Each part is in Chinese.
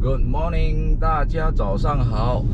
Good morning，大家早上好。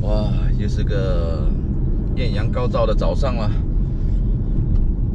哇，又是个艳阳高照的早上了，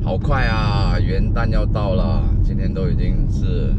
好快啊！元旦要到了，今天都已经是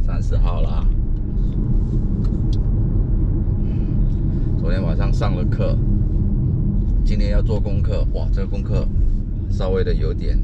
三十号了。昨天晚上上了课，今天要做功课。哇，这个功课稍微的有点。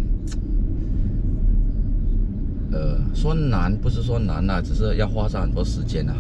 呃，说难不是说难呐，只是要花上很多时间呐。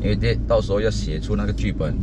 因为这到时候要写出那个剧本，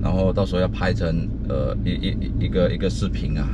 然后到时候要拍成呃一一一个一个视频啊，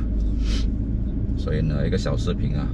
所以呢一个小视频啊。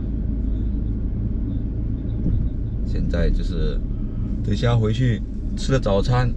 现在就是等下回去吃了早餐，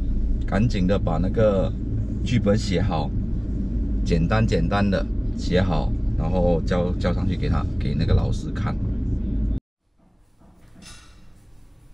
赶紧的把那个剧本写好，简单简单的写好，然后交交上去给他给那个老师看。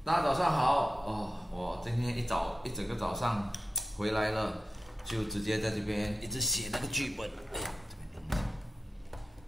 大家早上好哦！我今天一早一整个早上回来了，就直接在这边一直写那个剧本。哎呀，这边等一下。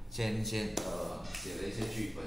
先先呃写了一些剧本，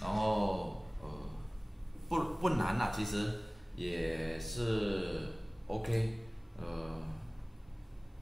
然后呃不不难啦，其实也是 OK。呃，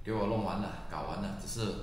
给我弄完了，搞完了，只是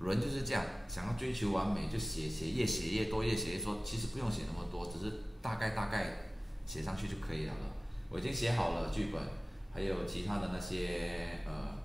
人就是这样，想要追求完美，就写写越写越多，越写越多。其实不用写那么多，只是大概大概。写上去就可以了，我已经写好了剧本，还有其他的那些呃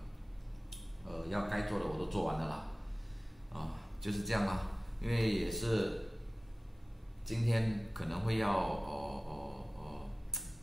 呃要该做的我都做完了啦，啊就是这样啦，因为也是今天可能会要哦哦哦，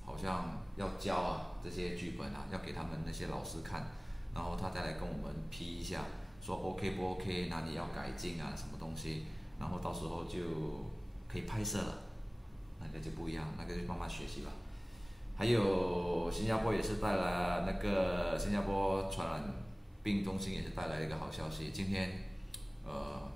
好像要交啊这些剧本啊，要给他们那些老师看，然后他再来跟我们批一下，说 OK 不 OK，哪里要改进啊什么东西，然后到时候就可以拍摄了。那个就不一样，那个就慢慢学习吧。还有新加坡也是带来那个新加坡传染病中心也是带来一个好消息，今天呃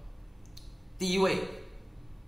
第一位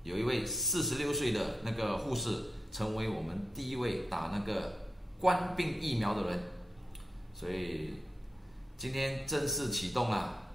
有一位四十六岁的那个护士成为我们第一位打那个冠病疫苗的人，所以今天正式启动了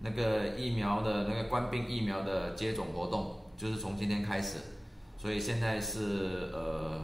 那个疫苗的那个冠病疫苗的接种活动，就是从今天开始。所以现在是呃，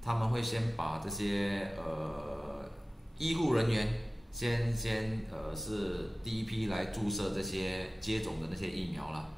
他们会先把这些呃医护人员先先呃是第一批来注射这些接种的那些疫苗了。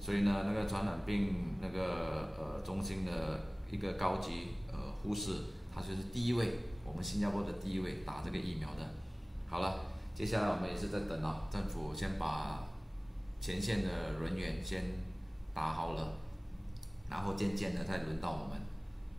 所以呢，那个传染病那个呃中心的一个高级呃护士，他就是第一位，我们新加坡的第一位打这个疫苗的。好了，接下来我们也是在等啊，政府先把前线的人员先打好了。然后渐渐的再轮到我们，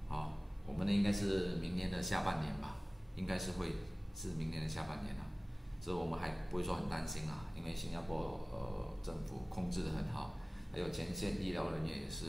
好，我们呢应该是明年的下半年吧，应该是会是明年的下半年了，所以我们还不会说很担心啊，因为新加坡呃政府控制的很好，还有前线医疗人员也是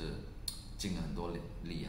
尽了很多力啊，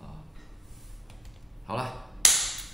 啊，好了，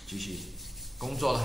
继续工作了，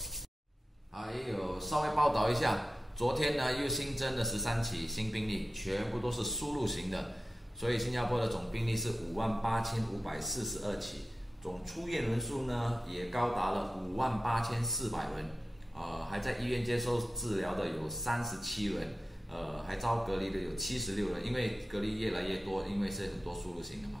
还有稍微报道一下，昨天呢又新增了十三起新病例，全部都是输入型的。所以新加坡的总病例是五万八千五百四十二起，总出院人数呢也高达了五万八千四百人，呃，还在医院接受治疗的有三十七人，呃，还遭隔离的有七十六人，因为隔离越来越多，因为是很多输入型的嘛，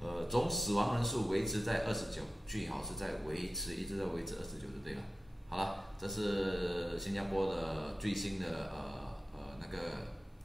呃，总死亡人数维持在二十九，最好是在维持一直在维持二十九就对了。好了，这是新加坡的最新的呃呃那个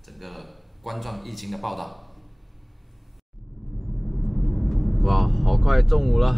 整个冠状疫情的报道。快中午了，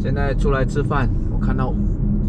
现在出来吃饭。我看到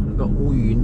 那个乌云，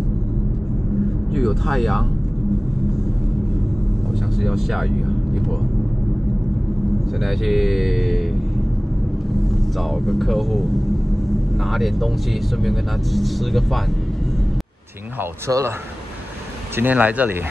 又有太阳，好像是要下雨啊！一会儿，现在去找个客户，拿点东西，顺便跟他吃个饭。停好车了，今天来这里，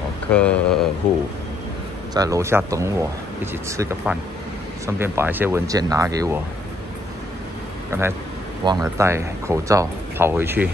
我客户在楼下等我，一起吃个饭。顺便把一些文件拿给我，刚才忘了戴口罩，跑回去。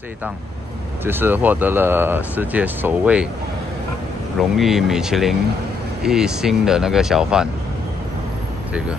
这一档就是获得了世界首位荣誉米其林一星的那个小贩，这个。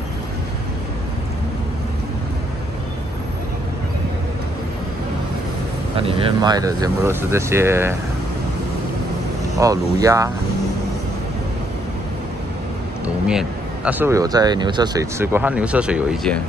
那里面卖的全部都是这些，哦，卤鸭。卤面、那时候有在牛车水吃过，它牛车水有一间。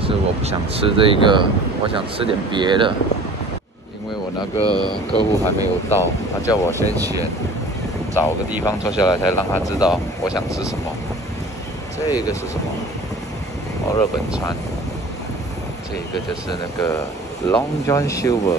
是我不想吃这个，我想吃点别的，因为我那个客户还没有到，他叫我先选，找个地方坐下来，才让他知道我想吃什么。这个是什么？哦，日本餐。这个就是那个 Long John Silver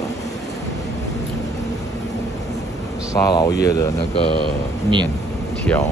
沙劳越的那个面条，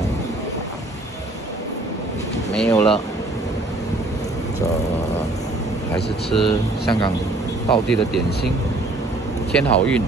没有了。这还是吃香港道地的点心，天好运。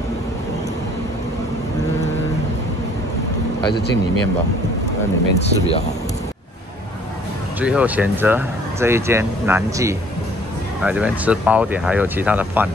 嗯，还是进里面吧，在里面吃比较好。最后选择这一间南记。来这边吃包点，还有其他的饭。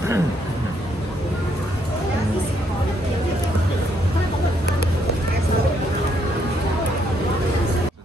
这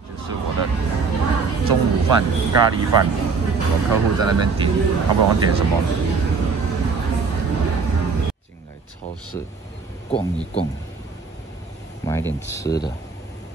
就是我的中午咖喱饭。我客户在那边点，他问我点什么。进来超市逛一逛，买点吃的，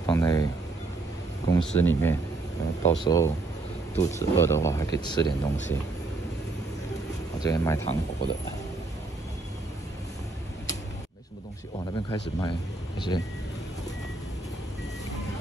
放在公司里面，到时候。肚子饿的话，还可以吃点东西。我这边卖糖果的，没什么东西。哇，那边开始卖一些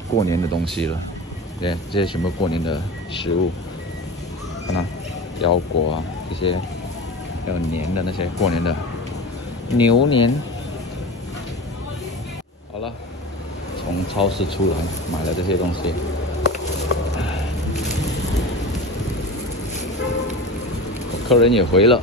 过年的东西了。对，这些全部过年的食物，看到腰果啊，这些还有年的那些过年的牛年。好了，从超市出来买了这些东西。客人也回了，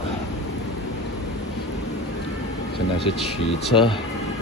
现在是取车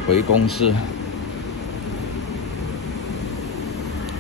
回公司。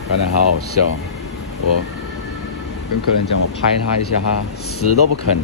刚才好好笑，我跟客人讲，我拍他一下，他死都不肯。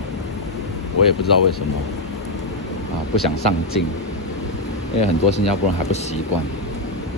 我也不知道为什么，啊，不想上镜，因为很多新加坡人还不习惯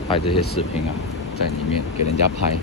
拍这些视频啊，在里面给人家拍。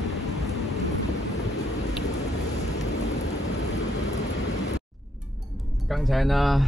刚才呢，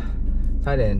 差点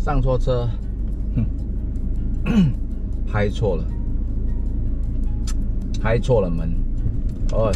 上错车，哼，拍错了，拍错了门，哦，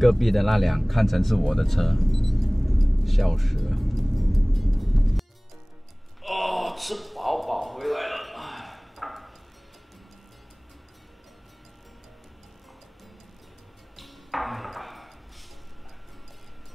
隔壁的那辆看成是我的车，笑死了。哦，吃饱饱回来了，哎，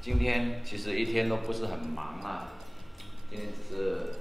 今天其实一天都不是很忙啊。今天只是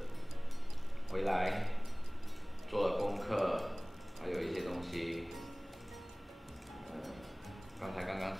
回来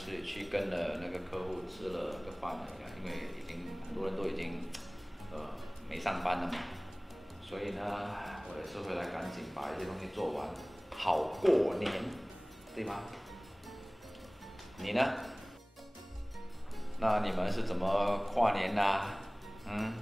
刚才刚刚去跟了那个客户吃了个饭了呀，因为已经很多人都已经呃没上班了嘛，所以呢，我也是回来赶紧把一些东西做完，好过年，对吗？你呢？那你们是怎么跨年的？嗯？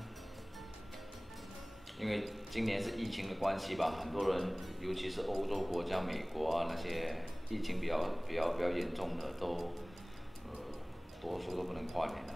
因为今年是疫情的关系吧，很多人，尤其是欧洲国家、美国啊那些疫情比较、比较、比较严重的，都，多数都不能跨年了。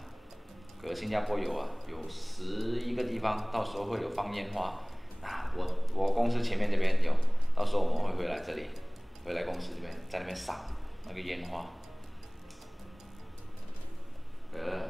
可新加坡有啊，有十一个地方，到时候会有放烟花。啊，我我公司前面这边有，到时候我们会回来这里，回来公司这边，在那边赏那个烟花。呃，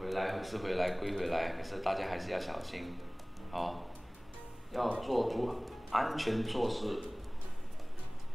回来是回来归回来，可是大家还是要小心，好。要做足安全措施，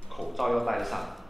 口罩要戴上。